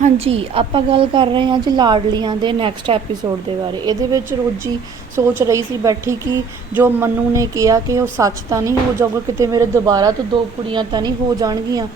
ਹਾਂਜੀ, ਆਪਾਂ ਗੱਲ ਕਰ ਰਹੇ ਹਾਂ ਜੀ ਲਾਡਲੀਆਂ ਦੇ ਨੈਕਸਟ ਐਪੀਸੋਡ ਦੇ ਬਾਰੇ। ਇਹਦੇ ਵਿੱਚ ਰੋਜੀ ਸੋਚ ਰਹੀ ਸੀ ਬੈਠੀ ਕਿ ਜੋ ਮੰਨੂ ਨੇ ਕਿਹਾ ਕਿ ਉਹ ਸੱਚ ਤਾਂ ਨਹੀਂ ਹੋ ਜਾਊਗਾ, ਕਿਤੇ ਮੇਰੇ ਦੁਬਾਰਾ ਤੋਂ ਦੋ ਕੁੜੀਆਂ ਤਾਂ ਨਹੀਂ ਹੋ ਜਾਣਗੀਆਂ।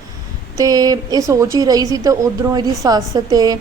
ਤੇ ਇਹ ਸੋਚ ਹੀ ਰਹੀ ਸੀ ਤੇ ਉਧਰੋਂ ਇਹਦੀ ਸੱਸ ਤੇ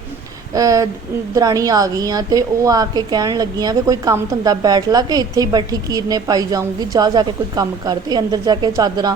ਦਰਾਣੀ ਆ ਗਈਆਂ ਤੇ ਉਹ ਆ ਕੇ ਕਹਿਣ ਲੱਗੀਆਂ ਕਿ ਕੋਈ ਕੰਮ ਧੰਦਾ ਬੈਠ ਲਾ ਕਿ ਇੱਥੇ ਹੀ ਬੈਠੀ ਕੀਰਨੇ ਪਾਈ ਜਾਊਂਗੀ, ਜਾ ਜਾ ਕੇ ਕੋਈ ਕੰਮ ਕਰ ਤੇ ਅੰਦਰ ਜਾ ਕੇ ਚਾਦਰਾਂ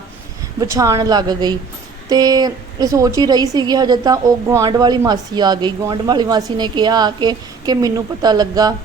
ਵਿਛਾਣ ਲੱਗ ਗਈ। ਤੇ ਇਹ ਸੋਚ ਹੀ ਰਹੀ ਸੀਗੀ ਹਜੇ ਤਾਂ ਉਹ ਗੁਆਂਢ ਵਾਲੀ ਮਾਸੀ ਆ ਗਈ। ਗੁਆਂਢ ਵਾਲੀ ਮਾਸੀ ਨੇ ਕਿਹਾ ਆ ਕੇ ਕਿ ਮੈਨੂੰ ਪਤਾ ਲੱਗਾ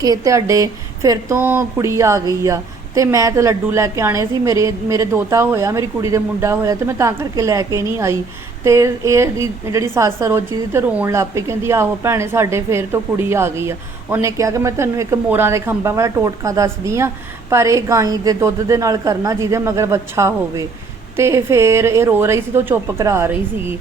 ਕਿ ਤੁਹਾਡੇ ਫਿਰ ਤੋਂ ਕੁੜੀ ਆ ਗਈ ਆ ਤੇ ਮੈਂ ਤਾਂ ਲੱਡੂ ਲੈ ਕੇ ਆਣੇ ਸੀ। ਮੇਰੇ ਮੇਰੇ ਦੋਤਾ ਹੋਇਆ, ਮੇਰੀ ਕੁੜੀ ਦੇ ਮੁੰਡਾ ਹੋਇਆ ਤੇ ਮੈਂ ਤਾਂ ਕਰਕੇ ਲੈ ਕੇ ਨਹੀਂ ਆਈ। ਤੇ ਇਹ ਜਿਹੜੀ ਸੱਸ ਸਰੋਜ਼ੀ ਦੀ ਤੇ ਰੋਣ ਲੱਗ ਪਈ, ਕਹਿੰਦੀ ਆਹੋ ਭੈਣੇ ਸਾਡੇ ਫੇਰ ਤੋਂ ਕੁੜੀ ਆ ਗਈ ਆ। ਉਹਨੇ ਕਿਹਾ ਕਿ ਮੈਂ ਤੈਨੂੰ ਇੱਕ ਮੋਰਾਂ ਦੇ ਖੰਭਾਂ ਵਾਲਾ ਟੋਟਕਾ ਦੱਸਦੀ ਆ, ਪਰ ਇਹ ਗਾਂ ਦੇ ਦੁੱਧ ਦੇ ਨਾਲ ਕਰਨਾ ਜਿਹਦੇ ਮਗਰ ਬੱਚਾ ਹੋਵੇ। ਤੇ ਫਿਰ ਇਹ ਰੋ ਰਹੀ ਸੀ ਤੇ ਉਹ ਚੁੱਪ ਕਰਾ ਰਹੀ ਸੀਗੀ।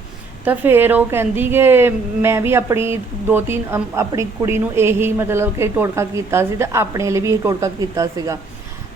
ਤਾਂ ਫਿਰ ਉਹ ਕਹਿੰਦੀ ਕਿ ਮੈਂ ਵੀ ਆਪਣੀ ਦੋ ਤਿੰਨ ਅਮ, ਆਪਣੀ ਕੁੜੀ ਨੂੰ ਇਹੀ ਮਤਲਬ ਕਿ ਟੋਟਕਾ ਕੀਤਾ ਸੀ ਤੇ ਆਪਣੇ ਲਈ ਵੀ ਇਹ ਟੋਟਕਾ ਕੀਤਾ ਸੀਗਾ।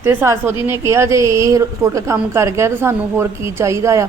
ਤੇ ਸੱਸ ਉਹਦੀ ਨੇ ਕਿਹਾ ਜੇ ਇਹ ਟੋਟਕਾ ਕੰਮ ਕਰ ਗਿਆ ਤਾਂ ਸਾਨੂੰ ਹੋਰ ਕੀ ਚਾਹੀਦਾ ਆ?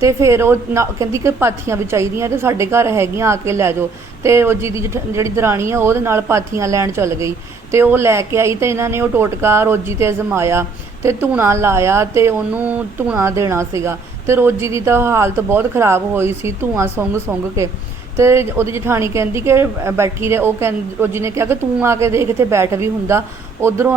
ਤੇ ਫਿਰ ਉਹ ਨਾ- ਕਹਿੰਦੀ ਕਿ ਪਾਥੀਆਂ ਵੀ ਚਾਹੀਦੀਆਂ ਤੇ ਸਾਡੇ ਘਰ ਹੈਗੀਆਂ, ਆ ਕੇ ਲੈ ਜਾਓ। ਤੇ ਉਹ ਜੀ ਦੀ ਜਠ- ਜਿਹੜੀ ਦਰਾਣੀ ਆ, ਉਹਦੇ ਨਾਲ ਪਾਥੀਆਂ ਲੈਣ ਚੱਲ ਗਈ। ਤੇ ਉਹ ਲੈ ਕੇ ਆਈ ਤੇ ਇਹਨਾਂ ਨੇ ਉਹ ਟੋਟਕਾ ਰੋਜੀ ਤੇ ਅਜ਼ਮਾਇਆ ਤੇ ਧੂਣਾ ਲਾਇਆ ਤੇ ਉਹਨੂੰ ਧੂਣਾ ਦੇਣਾ ਸੀਗਾ। ਤੇ ਰੋਜੀ ਦੀ ਤਾਂ ਹਾਲਤ ਬਹੁਤ ਖਰਾਬ ਹੋਈ ਸੀ ਧੂਆਂ ਸੁੰਘ ਸੁੰਘ ਕੇ। ਤੇ ਉਹਦੀ ਜਠਾਣੀ ਕਹਿੰਦੀ ਕਿ ਬੈਠੀ ਰਹੇ। ਉਹ ਕਹਿੰਦੀ ਉਹ ਜਿਹਨੇ ਕਿਹਾ ਕਿ ਤੂੰ ਆ ਕੇ ਦੇਖ, ਇੱਥੇ ਬੈਠ ਵੀ ਹੁੰਦਾ। ਉਧਰੋਂ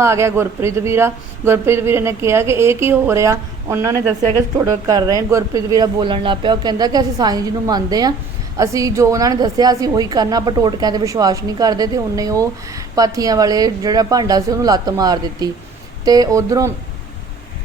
ਆ ਗਿਆ ਗੁਰਪ੍ਰੀਤ ਵੀਰਾ। ਗੁਰਪ੍ਰੀਤ ਵੀਰੇ ਨੇ ਕਿਹਾ ਕਿ ਇਹ ਕੀ ਹੋ ਰਿਹਾ? ਉਹਨਾਂ ਨੇ ਦੱਸਿਆ ਕਿ ਸਟੋਡਕ ਕਰ ਰਹੇ ਗੁਰਪ੍ਰੀਤ ਵੀਰਾ ਬੋਲਣ ਲੱਗ ਪਿਆ। ਉਹ ਕਹਿੰਦਾ ਕਿ ਅਸੀਂ ਸਾਈਂ ਜੀ ਨੂੰ ਮੰਨਦੇ ਆ ਅਸੀਂ ਜੋ ਉਹਨਾਂ ਨੇ ਦੱਸਿਆ, ਅਸੀਂ ਉਹੀ ਕਰਨਾ ਪਰ ਟੋਟਕਿਆਂ ਤੇ ਵਿਸ਼ਵਾਸ ਨਹੀਂ ਕਰਦੇ ਤੇ ਉਹਨੇ ਉਹ ਪਾਥੀਆਂ ਵਾਲੇ ਜਿਹੜਾ ਭਾਂਡਾ ਸੀ, ਉਹਨੂੰ ਲੱਤ ਮਾਰ ਦਿੱਤੀ। ਤੇ ਉਧਰੋਂ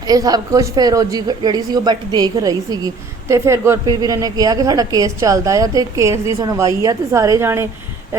ਇਹ ਸਭ ਕੁਝ ਫਿਰ ਰੋਜੀ ਜਿਹੜੀ ਸੀ ਉਹ ਬੈਠ ਦੇਖ ਰਹੀ ਸੀਗੀ। ਤੇ ਫਿਰ ਗੁਰਪ੍ਰੀਤ ਵੀਰੇ ਨੇ ਕਿਹਾ ਕਿ ਸਾਡਾ ਕੇਸ ਚੱਲਦਾ ਆ ਤੇ ਕੇਸ ਦੀ ਸੁਣਵਾਈ ਆ ਤੇ ਸਾਰੇ ਜਾਣੇ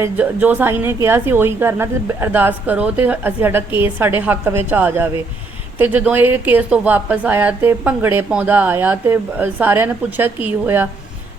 ਜੋ- ਜੋ ਸਾਈ ਨੇ ਕਿਹਾ ਸੀ ਉਹੀ ਕਰਨਾ ਤੇ ਅਰਦਾਸ ਕਰੋ ਤੇ ਅਸੀਂ ਸਾਡਾ ਕੇਸ ਸਾਡੇ ਹੱਕ ਵਿੱਚ ਆ ਜਾਵੇ। ਤੇ ਜਦੋਂ ਇਹ ਕੇਸ ਤੋਂ ਵਾਪਸ ਆਇਆ ਤੇ ਭੰਗੜੇ ਪਾਉਂਦਾ ਆਇਆ ਤੇ ਸਾਰਿਆਂ ਨੇ ਪੁੱਛਿਆ ਕੀ ਹੋਇਆ।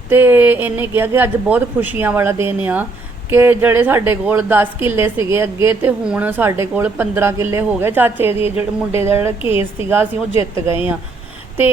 ਤੇ ਇਹਨੇ ਕਿਹਾ ਕਿ ਅੱਜ ਬਹੁਤ ਖੁਸ਼ੀਆਂ ਵਾਲਾ ਦਿਨ ਆ। ਕਿ ਜਿਹੜੇ ਸਾਡੇ ਕੋਲ 10 ਕਿੱਲੇ ਸੀਗੇ ਅੱਗੇ ਤੇ ਹੁਣ ਸਾਡੇ ਕੋਲ 15 ਕਿੱਲੇ ਹੋ ਗਏ। ਚਾਚੇ ਦੀ ਜਿਹੜੇ ਮੁੰਡੇ ਦਾ ਜਿਹੜਾ ਕੇਸ ਸੀਗਾ, ਅਸੀਂ ਉਹ ਜਿੱਤ ਗਏ ਆ ਤੇ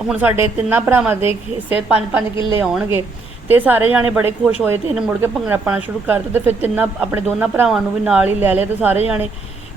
ਹੁਣ ਸਾਡੇ ਤਿੰਨਾਂ ਭਰਾਵਾਂ ਦੇ ਹਿੱਸੇ 5-5 ਕਿੱਲੇ ਆਉਣਗੇ। ਤੇ ਸਾਰੇ ਜਾਣੇ ਬੜੇ ਖੁਸ਼ ਹੋਏ ਤੇ ਇਹਨੇ ਮੁੜ ਕੇ ਭੰਗੜਾ ਪਾਣਾ ਸ਼ੁਰੂ ਕਰ ਦਿੱਤਾ ਤੇ ਫਿਰ ਤਿੰਨਾਂ, ਆਪਣੇ ਦੋਨਾਂ ਭਰਾਵਾਂ ਨੂੰ ਵੀ ਨਾਲ ਹੀ ਲੈ ਲਿਆ ਤੇ ਸਾਰੇ ਜਾਣੇ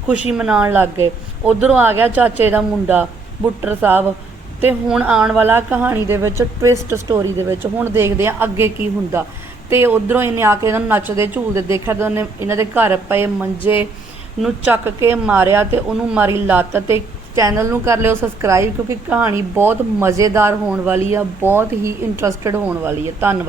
ਖੁਸ਼ੀ ਮਨਾਉਣ ਲੱਗ ਗਏ। ਉਧਰੋਂ ਆ ਗਿਆ ਚਾਚੇ ਦਾ ਮੁੰਡਾ, ਬੁੱਟਰ ਸਾਹਿਬ। ਤੇ ਹੁਣ ਆਉਣ ਵਾਲਾ ਕਹਾਣੀ ਦੇ ਵਿੱਚ ਟਵਿਸਟ ਸਟੋਰੀ ਦੇ ਵਿੱਚ ਹੁਣ ਦੇਖਦੇ ਆ ਅੱਗੇ ਕੀ ਹੁੰਦਾ। ਤੇ ਉਧਰੋਂ ਇਹਨੇ ਆ ਕੇ ਇਹਨਾਂ ਨੂੰ ਨੱਚਦੇ ਝੂਲਦੇ ਦੇਖਿਆ ਤੇ ਉਹਨੇ ਇਹਨਾਂ ਦੇ ਘਰ ਪਏ ਮੰਜੇ ਨੂੰ ਚੱਕ ਕੇ ਮਾਰਿਆ ਤੇ ਉਹਨੂੰ ਮਾਰੀ ਲੱਤ ਤੇ ਚੈਨਲ ਨੂੰ ਕਰ ਲਿਓ ਸਬਸਕ੍ਰਾਈਬ ਕਿਉਂਕਿ ਕਹਾਣੀ ਬਹੁਤ ਮਜ਼ੇਦਾਰ ਹੋਣ ਵਾਲੀ ਆ, ਬਹੁਤ ਹੀ ਇੰਟਰਸਟਿਡ ਹੋਣ ਵਾਲੀ ਆ। ਧੰਨਵਾਦ।